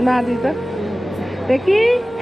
না দিদা দেখি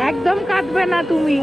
একদম কাঁদবে না তুমি।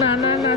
না না না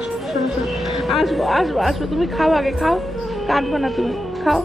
আসব আসব আসব। তুমি খাও আগে খাও। কাঁদবে না তুমি। খাও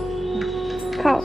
খাও।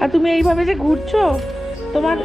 আর তুমি এইভাবে যে ঘুরছো তোমার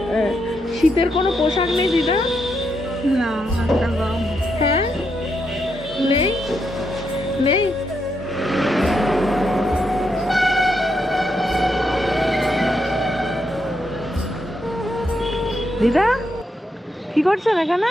শীতের কোনো পোশাক নেই দিদা? না হ্যাঁ? নেই? নেই? দিদা? কি করছেন এখানে?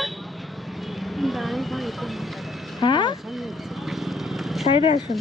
হ্যাঁ? সাইডে আসুন।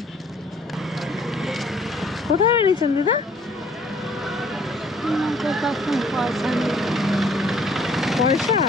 কোথায় বেরিয়েছেন দিদা? পয়সা? পয়সা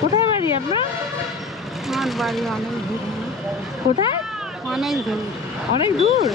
কোথায় বাড়ি আপনার? আমার বাড়ি অনেক দূর কোথায়? অনেক দূর। অনেক দূর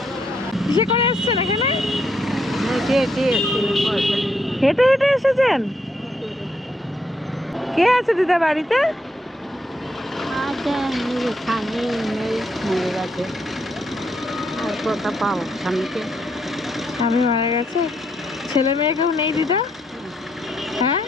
কিসে করে এসছেন এখানে? হেঁটে হেঁটে এসেছেন? কে আছে দিদা বাড়িতে? স্বামী নেই মরে গেছে। আমি মারা ছেলে মেয়ে কেউ নেই দিদা? হ্যাঁ?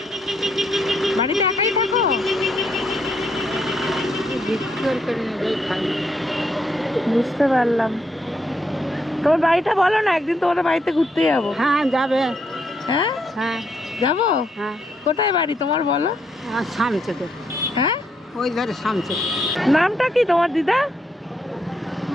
বাড়িতে একাই থাকো? বুঝতে পারলাম। তোমার বাড়িটা বলো না একদিন তোমাদের বাড়িতে ঘুরতে যাব। হ্যাঁ যাবে। হ্যাঁ? হ্যাঁ। যাব? হ্যাঁ। কোথায় বাড়ি তোমার বলো? হ্যাঁ? ওই ধারে নামটা কি তোমার দিদা?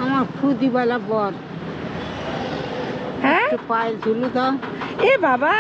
আমার খুদিওয়ালা বর। হ্যাঁ? একটু পায়ে ঝুলু তো এ বাবা!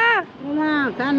মা কেন?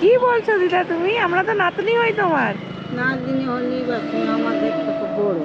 কি বলছো দিদা তুমি? আমরা তো নাতনি হই তোমার। না দিনে হলি বা তুমি আমাদের থেকে বড়।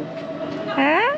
হ্যাঁ?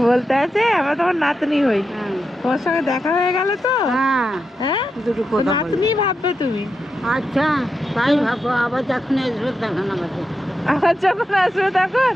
বলতে আছে আমরা তোমার নাতনি হই। হ্যাঁ। তোমার সঙ্গে দেখা হয়ে গেল তো? হ্যাঁ। হ্যাঁ? দুটো কথা বলো। ভাববে তুমি। আচ্ছা তাই ভাবো আবার যখন আসবে তখন আমাকে। আবার যখন আসবে তখন?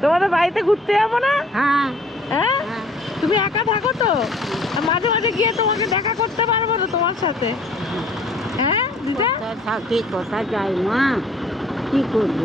তোমাদের বাড়িতে ঘুরতে যাব না? হ্যাঁ। হ্যাঁ? হ্যাঁ। তুমি একা থাকো তো? মাঝে মাঝে গিয়ে তোমাকে দেখা করতে পারব তো তোমার সাথে। হ্যাঁ দিদা? থাকি কোথায় যাই মা কি করব?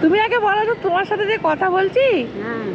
তুমি আগে বলো তো তোমার সাথে যে কথা বলছি।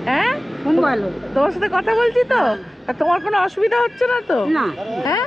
হ্যাঁ? হ্যাঁ কোন বলো তোমার সাথে কথা বলছি তো? তা তোমার কোনো অসুবিধা হচ্ছে না তো? না। হ্যাঁ।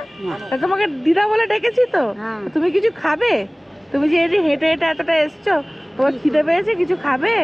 তা তোমাকে দিদা বলে ডেকেছি তো? হ্যাঁ। তুমি কিছু খাবে? তুমি যে এই হেঁটে হেঁটে এতটা এসছো তোমার খিদে পেয়েছে কিছু খাবে?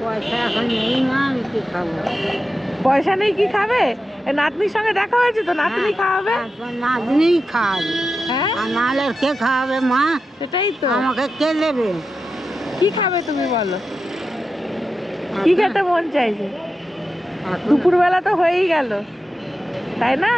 পয়সা এখন নেই মা আমি কি খাব? পয়সা নেই কি খাবে? এ নাতনির সঙ্গে দেখা হয়েছে তো? নাতনি খাওয়াবে? হ্যাঁ, নাতনিই খাওয়াবে। হ্যাঁ? আর নাহলে কে খাওয়াবে মা? সেটাই তো। আমাকে কে দেবে? কি খাবে তুমি বলো? কি খেতে মন চাইছে? দুপুরবেলা তো হয়েই গেল। তাই না?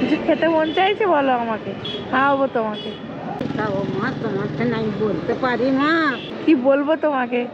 কিছু খেতে মন চাইছে বলো আমাকে। খাওয়াবো তোমাকে। খাব মা তোমার নাই বলতে পারি মা। কি বলব তোমাকে?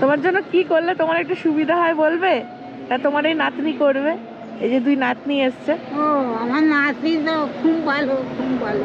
তোমার জন্য কি করলে তোমার একটু সুবিধা হয় বলবে? তা তোমার এই নাতনি করবে। এই যে দুই নাতনি এসছে। ও আমার নাতি তো খুব ভালো খুব ভালো।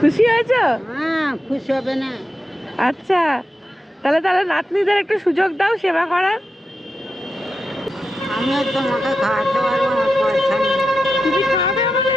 খুশি হয়েছো? হ্যাঁ খুশি হবে না। আচ্ছা। তাহলে তাহলে নাতনিদের একটু সুযোগ দাও সেবা করার। আমিও তোমাকে খাওয়াতে পারব আমার পয়সা তুমি খাওয়াবে আমাদের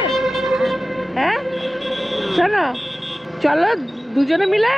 হ্যাঁ? শোনো চলো দুজনে মিলে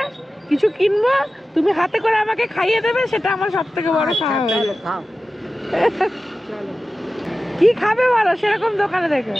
কিছু কিনবো তুমি হাতে করে আমাকে খাইয়ে দেবে সেটা আমার সব থেকে বড় আচ্ছা, খাওয়া চলো। কি খাবে বলো সেরকম দোকানে দেখো।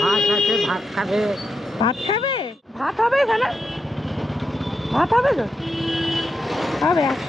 ভাত আছে ভাত খাবে। ভাত খাবে? ভাত হবে এখানে? ভাত হবে তো? হবে আস।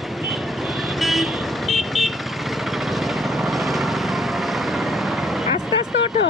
আস্তে আস্তে ওঠো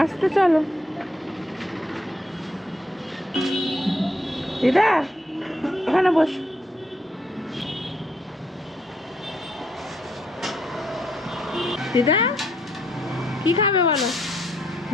আস্তে চলো দিদা এখানে বস দিদা কি খাবে বলো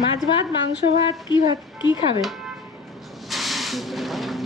মাছ ভাত মাংস ভাত কি ভাত কি খাবে?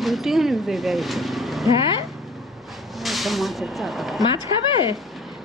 রুটি বেড়ে হ্যাঁ? মাছ খাবে?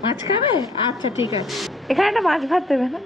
মাছ খাবে? আচ্ছা ঠিক আছে। এখানে একটা মাছ ভাত দেবে না?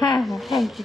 হ্যাঁ হ্যাঁ থ্যাংক ইউ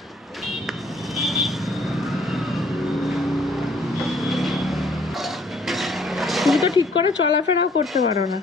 তুমি তো ঠিক করে চলাফেরাও করতে পারো না।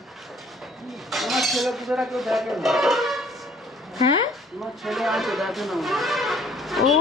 হ্যাঁ? আমার ছেলে আছে দেখে না। ও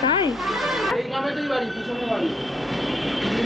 সাইডেই বাড়ি পিছনে বাড়ি।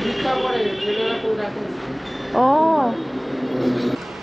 ভিক্ষা করে ছেলেরা কেউ দেখে ও।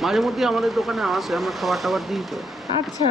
মাঝে মধ্যে আমাদের দোকানে আসে আমরা খাবার টাবার দিই তো। আচ্ছা।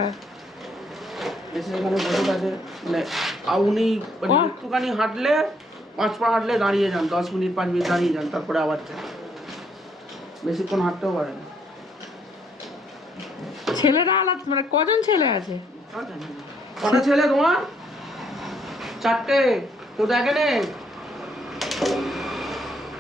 এসে এখানে বসে থাকে। মানে উনি মানে একটুখানি হাঁটলে পাঁচ পা হাঁটলে দাঁড়িয়ে যান দশ মিনিট পাঁচ মিনিট দাঁড়িয়ে যান তারপরে আবার চান বেশিক্ষণ হাঁটতেও পারেন ছেলেরা আলাদা মানে কজন ছেলে আছে? কটা ছেলে তোমার? চারটে। তো দেখে নে।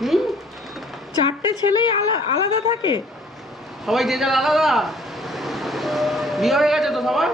হুম? চারটে ছেলেই আলা- আলাদা থাকে? সবাই যে যার আলাদা। বিয়ে হয়ে গেছে তো সবার?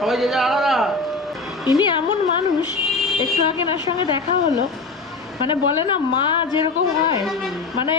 সবাই যে যার আলাদা। ইনি এমন মানুষ একটু আগে এনার সঙ্গে দেখা হলো মানে বলে না মা যেরকম হয় মানে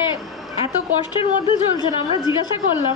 এত কষ্টের মধ্যে চলছেন আমরা জিজ্ঞাসা করলাম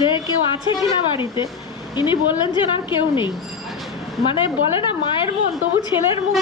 যে কেউ আছে কিনা বাড়িতে ইনি বললেন যে না কেউ নেই। মানে বলে না মায়ের মন তবু ছেলের মুখ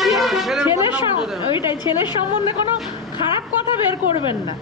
ছেলের ছেলের। ওইটাই ছেলের সম্বন্ধে কোনো খারাপ কথা বের করবেন না।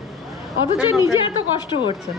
অথচ নিজে এত কষ্ট করছেন।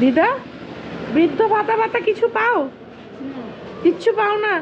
দিদা বৃদ্ধ ভাতা ভাতা কিছু পাও? কিচ্ছু পাও না?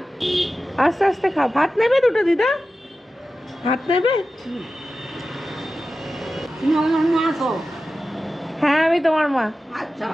আস্তে আস্তে খাও। ভাত নেবে দুটো দিদা? ভাত নেবে? আমার মা তো হ্যাঁ আমি তোমার মা। আচ্ছা।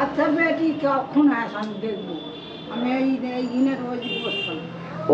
আচ্ছা বেটি কখন আস আমি দেখব। আমি এই দিনে রোজ বসতাম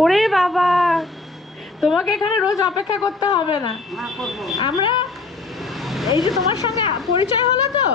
ওরে বাবা তোমাকে এখানে রোজ অপেক্ষা করতে হবে না। আমরা এই যে তোমার সঙ্গে পরিচয় হলো তো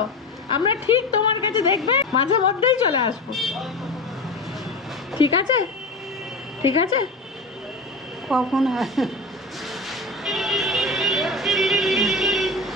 আমরা ঠিক তোমার কাছে দেখবে মাঝে মধ্যেই চলে আসব। ঠিক আছে? ঠিক আছে? কখন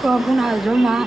কখন আসব মা?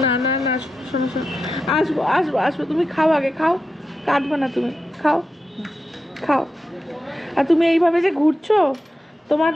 না না না শোনো শোনো আসব আসব আসব। তুমি খাও আগে খাও। কাটবে না তুমি। খাও। খাও। আর তুমি এইভাবে যে ঘুরছো তোমার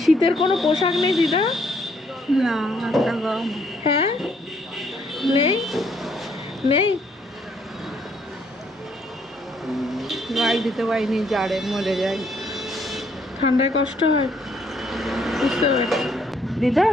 শীতের কোনো পোশাক নেই দিদা? না হ্যাঁ? নেই? নেই? গাই দিতে পারিনি জাড়ে মরে যাই ঠান্ডায় কষ্ট হয়? বুঝতে পারছি। দিদা?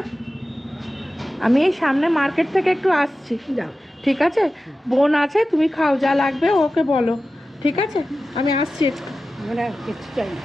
আমি এই সামনে মার্কেট থেকে একটু আসছি। যাও। ঠিক আছে? বোন আছে তুমি খাও যা লাগবে ওকে বলো। ঠিক আছে? আমি আসছি আমরা কিছু চাই না।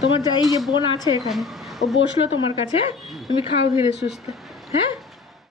তোমার যা এই যে বোন আছে এখানে। ও বসল তোমার কাছে হ্যাঁ? তুমি খাও ধীরে সুস্থ। হ্যাঁ?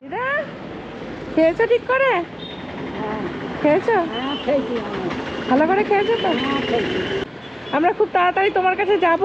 দিদা খেয়েছো ঠিক করে? হ্যাঁ। খেয়েছো? হ্যাঁ ভালো করে খেয়েছো তো? আমরা খুব তাড়াতাড়ি তোমার কাছে যাব।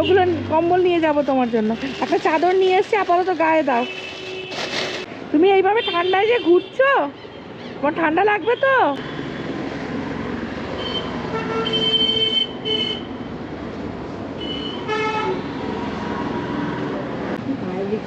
ওগুলো কম্বল নিয়ে যাব তোমার জন্য। একটা চাদর নিয়ে এসছি আপাতত গায়ে দাও। তুমি এইভাবে ঠান্ডায় যে ঘুরছো? তোমার ঠান্ডা লাগবে তো?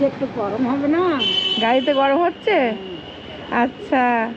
একটু গরম হবে না? গাড়িতে গরম হচ্ছে? আচ্ছা।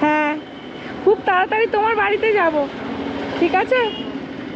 হ্যাঁ। খুব তাড়াতাড়ি তোমার বাড়িতে যাব। ঠিক আছে?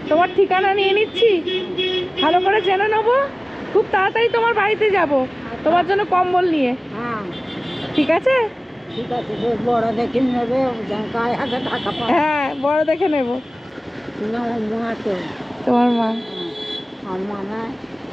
তোমার ঠিকানা নিয়ে নিচ্ছি। ভালো করে জেনে নেব। খুব তাড়াতাড়ি তোমার বাড়িতে যাব। তোমার জন্য কম্বল নিয়ে। হ্যাঁ। ঠিক আছে? ঠিক আছে বেশ বড় দেখে নেবে হ্যাঁ বড় দেখে নেব। তোমার মা? আমার মা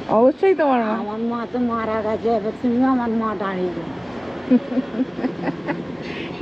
অবশ্যই তোমার মা। আমার মা তো মারা গেছে এবার তুমি আমার মা দাঁড়িয়ে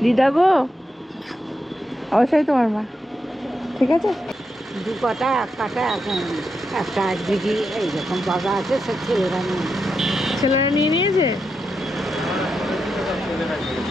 দিদা গো? অবশ্যই তোমার মা। ঠিক আছে? দু কাটা এক কাটা এখন একটা এক দিঘি এইরকম জায়গা আছে সে ছেলেরা ছেলেরা নিয়ে নিয়েছে?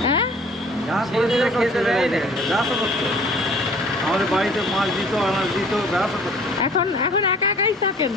হ্যাঁ? আমাদের বাড়িতে মাছ দিত আনাজ দিত ব্যবসা করতো এখন এখন একা একাই থাকেন?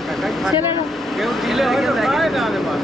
একাই থাকতো। ছেলেরা? কেউ দিলে হয়তো খায় না মাছ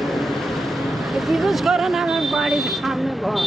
জিজ্ঞেস করেন আমার বাড়ির সামনে ঘর?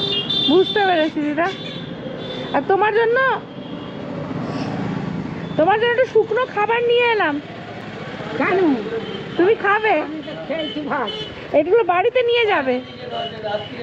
বুঝতে পেরেছি দিদা। আর তোমার জন্য? তোমার জন্য একটু শুকনো খাবার নিয়ে এলাম। কেন? তুমি খাবে? আমি তো ভাত এগুলো বাড়িতে নিয়ে যাবে।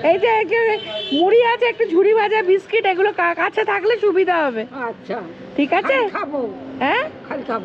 এই যে মুড়ি আছে একটু ঝুড়ি ভাজা বিস্কিট এগুলো কা- কাছে থাকলে সুবিধা হবে। আচ্ছা। ঠিক আছে? খাব। হ্যাঁ? খালি খাব।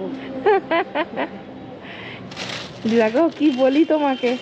দেখো কি বলি তোমাকে।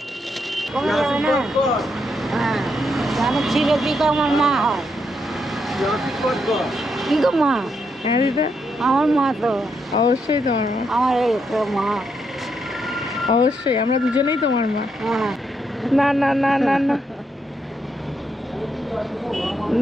হ্যাঁ আমার ছিল আমার মা হয়। মা? হ্যাঁ দিদা। আমার মা তো। অবশ্যই তোমার মা। আমার এই তো মা। অবশ্যই আমরা দুজনেই তোমার মা। না না না না না।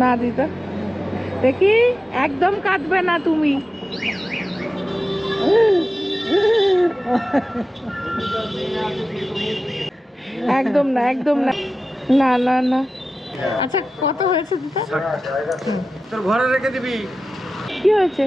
না দিদা। দেখি একদম কাঁদবে না তুমি। একদম না একদম না। না না না। আচ্ছা কত হয়েছে দিদা? তোর ঘরে রেখে দিবি। কি হয়েছে?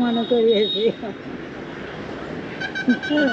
মনে করি এসে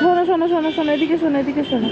শোনো শোনো শোনো শোনো এদিকে শোনো এদিকে শোনো।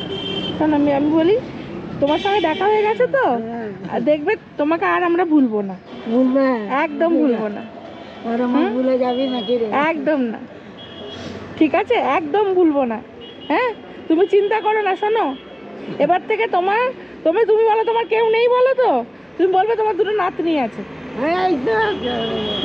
শোনো আমি আমি বলি তোমার সঙ্গে দেখা হয়ে গেছে তো? আর দেখবে তোমাকে আর আমরা ভুলবো না। ভুলবে? একদম ভুলবো না। ভুলে যাবি নাকি একদম না। ঠিক আছে? একদম ভুলবো না। হ্যাঁ? তুমি চিন্তা করো না শোনো। এবার থেকে তোমার তুমি তুমি বলো তোমার কেউ নেই বলো তো? তুমি বলবে তোমার দুটো নাতনি আছে।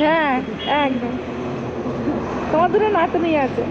হ্যাঁ একদম। তোমার দুটো নাতনি আছে।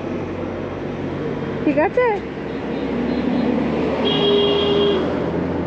ঠিক আছে?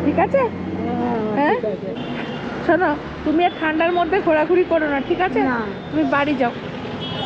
ঠিক আছে? হ্যাঁ? শোনো তুমি আর ঠান্ডার মধ্যে ঘোরাঘুরি করো না ঠিক আছে। তুমি বাড়ি যাও।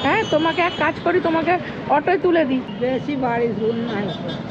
হ্যাঁ তোমাকে এক কাজ করি তোমাকে অটোয় তুলে দিই। বেশি বাড়ি দূর না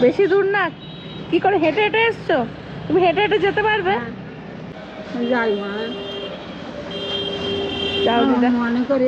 বেশি দূর না? কি করে হেঁটে হেঁটে এসছো? তুমি হেঁটে হেঁটে যেতে পারবে? যাই মা। মনে করে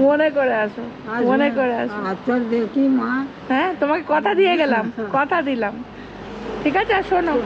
মনে করে আসো। মনে করে আসো। দেখি মা। হ্যাঁ তোমাকে কথা দিয়ে গেলাম কথা দিলাম। ঠিক আছে আর শোনো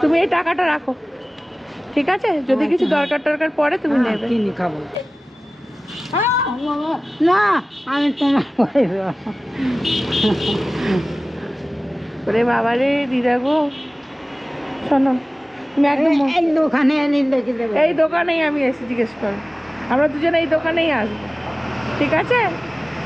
তুমি এই টাকাটা রাখো। ঠিক আছে? যদি কিছু দরকার টরকার পড়ে তুমি হ্যাঁ, নেবে। কিনে খাব। না আমি তোমার ওরে বাবা রে দিদা গো। শোনো তুমি একদম এই- দোকানে এই দোকানেই আমি এসে জিজ্ঞেস করো। আমরা দুজনে এই দোকানেই আসব। ঠিক আছে?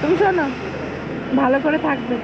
তুমি শোনো ভালো করে থাকবে।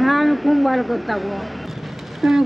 না আমি খুব ভালো করতে থাকব।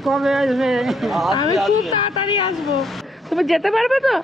কবে আসবে? আমি খুব তাড়াতাড়ি আসব। তুমি যেতে পারবে তো?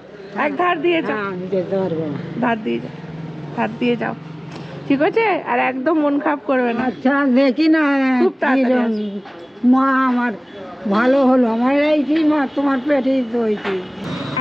এক ধার দিয়ে যাও। আমি যেতে পারব ধার দিয়ে যাও। ধার দিয়ে যাও। ঠিক আছে? আর একদম মন খারাপ করবে না। আচ্ছা দেখি না খুব তাড়াতাড়ি মা আমার ভালো হলো। আমার এইটি মা তোমার পেটেই তো হয়েছি।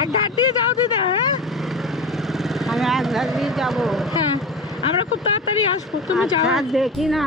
এক ধার দিয়ে যাও দিদা। হ্যাঁ দিয়ে যাব। হ্যাঁ আমরা খুব তাড়াতাড়ি আসব। তুমি যাও। আচ্ছা দেখি না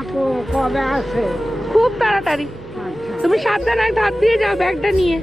কবে আসে। খুব তাড়াতাড়ি। আচ্ছা। তুমি সাবধান এক ধার দিয়ে যাও ব্যাগটা নিয়ে।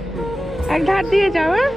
এক ধার দিয়ে যাও হ্যাঁ?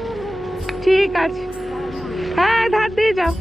ঠিক আছে। হ্যাঁ ধার দিয়ে যাও।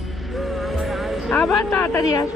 আবার তাড়াতাড়ি আস।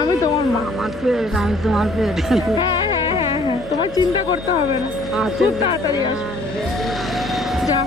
আমি তোমার মা। আমার পেট আমি তোমার পেট। হ্যাঁ হ্যাঁ হ্যাঁ হ্যাঁ তোমার চিন্তা করতে হবে না। আচ্ছা খুব তাড়াতাড়ি আস। যাও।